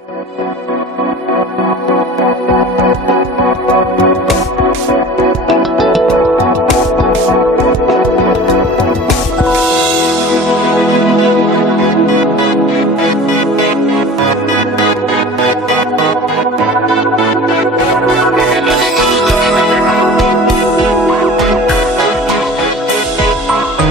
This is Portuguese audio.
Música